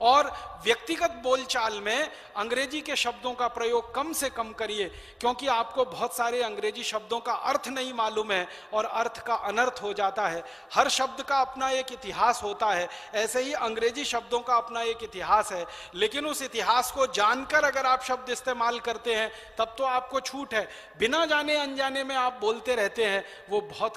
और व्यक्तिगत बोलचाल में अंग्रेज़ी के शब्दों का प्रयोग कम से कम करिए, क्योंकि आपको बहुत सारे अंग्रेज़ी शब्दों का अर्थ नहीं मालूम है और अर्थ का अनर्थ हो जाता है। हर शब्द का अपना एक इतिहास होता है। ऐसे ही अंग्रेज़ी शब्दों का अपना एक इतिहास है। लेकिन उस इतिहास को जानकर अगर आप शब्द इस्तेमाल करते हैं, तब तो आपको छूट है। बिना जाने अनजाने में आप बोलते रहते हैं, वो बहुत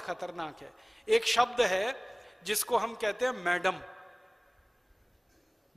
खतरनाक है। एक शब्द है जिसको हम कहते हैं मैडम।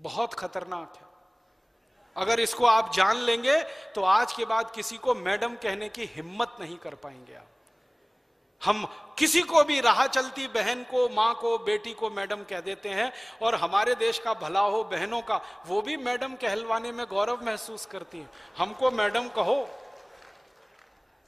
बहुत खतरनाक है। अगर इसको आप जान लेंगे तो आज के बाद किसी को मैडम कहने की हिम्मत नहीं कर पाएँगे आप। हम किसी को भी राह चलती बहन को, माँ को, बेटी को मैडम कह देते हैं, और हमारे देश का भला हो, बहनों का, वो भी मैडम कहलवाने में गौरव महसूस करती है। हमको मैडम कहो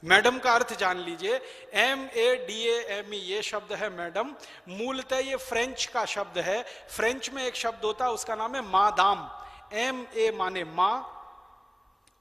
मैडम का अर्थ जान लीजिए M A D M E ये शब्द है मैडम। मूलतः ये फ्रेंच का शब्द है। फ्रेंच में एक शब्द होता है, उसका नाम है मादाम। एम ए माने माँ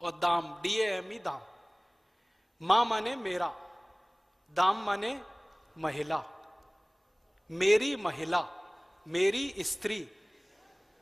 और दाम। डी एम ई दाम। माँ माने मेरा, दाम माने महिला। मेरी महिला, मेरी स्त्री,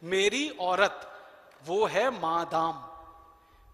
मेरी औरत, वो है मादाम।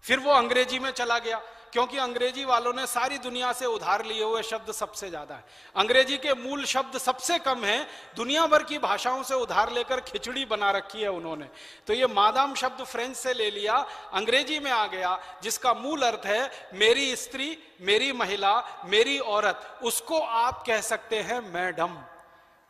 फिर वो अंग्रेज़ी में चला गया। क्योंकि अंग्रेज़ी वालों ने सारी दुनिया से उधार लिए हुए शब्द सबसे ज़्यादा है। अंग्रेज़ी के मूल शब्द सबसे कम है, दुनिया भर की भाषाओं से उधार लेकर खिचड़ी बना रखी है उन्होंने। तो ये मादाम शब्द फ्रेंच से ले लिया, अंग्रेज़ी में आ गया, जिसका मूल अर्थ है, मेरी स्त्री, मेरी महिला, मेरी औरत, उसको आप कह सकते हैं मैडम।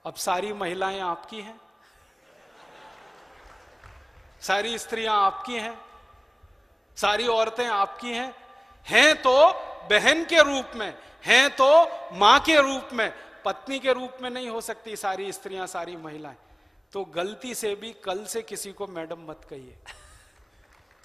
अब सारी महिलाएँ आपकी हैं। सारी स्त्रियाँ आपकी हैं। सारी औरतें आपकी हैं। हैं तो बहन के रूप में हैं तो माँ के रूप में पत्नी के रूप में नहीं हो सकती सारी स्त्रियाँ सारी महिलाएँ। तो गलती से भी कल से किसी को मैडम मत कहिए।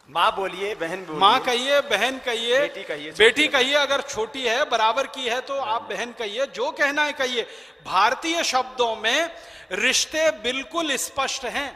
माँ बोलिए बहन बोलिए। माँ कहिए बहन कहिए बेटी कहिए बेटी कहिए अगर छोटी है बराबर की है तो आप बहन कहिए जो कहना है कहिए। भारतीय शब्दों में रिश्ते बिल्कुल स्पष्ट हैं।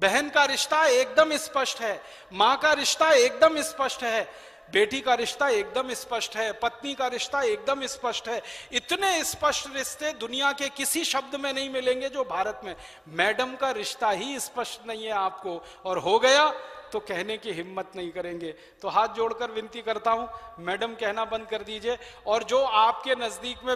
बहन का रिश्ता एकदम स्पष्ट है माँ का रिश्ता एकदम स्पष्ट है। बेटी का रिश्ता एकदम स्पष्ट है, पत्नी का रिश्ता एकदम स्पष्ट है। इतने स्पष्ट रिश्ते दुनिया के किसी शब्द में नहीं मिलेंगे जो भारत में। मैडम का रिश्ता ही स्पष्ट नहीं है आपको। और हो गया तो कहने की हिम्मत नहीं करेंगे। तो हाथ जोड़कर विनती करता हूँ, मैडम कहना बंद कर दीजिए। और जो आपके नज़दीक में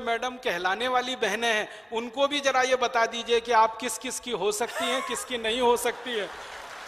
मैडम कहलाने वाली बहनें हैं, उनको भी जरा ये बता दीजिए कि आप किस किस की हो सकती हैं किसकी नहीं हो सकती है।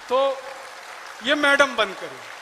तो ये मैडम बंद करिए